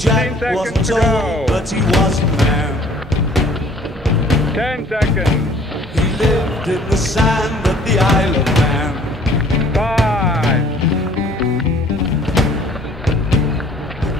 Jack wasn't told, but he wasn't man. Ten seconds. He lived in the sand of the Isle of Man. Five.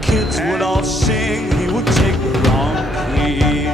Kids would all sing, he would take the wrong key.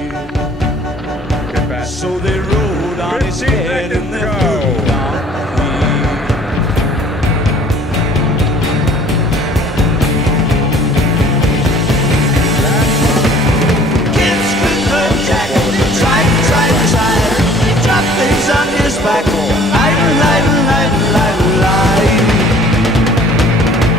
So they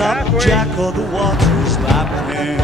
Halfway. Jack or the waters lapping.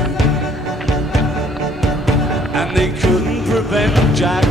And they couldn't prevent Jack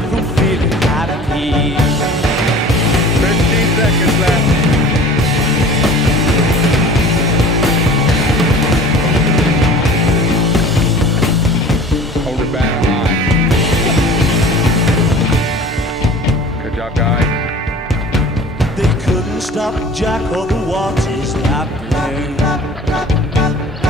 stop Jack or the waters lapping.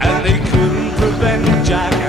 And they couldn't prevent Jack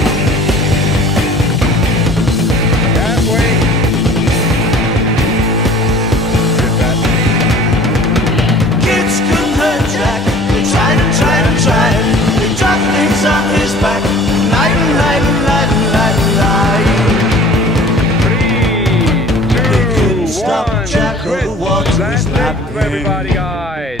everybody, guys.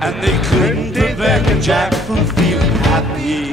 And they couldn't prevent Jack from feeling happy.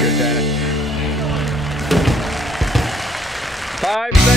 Good, Dennis. Five seconds.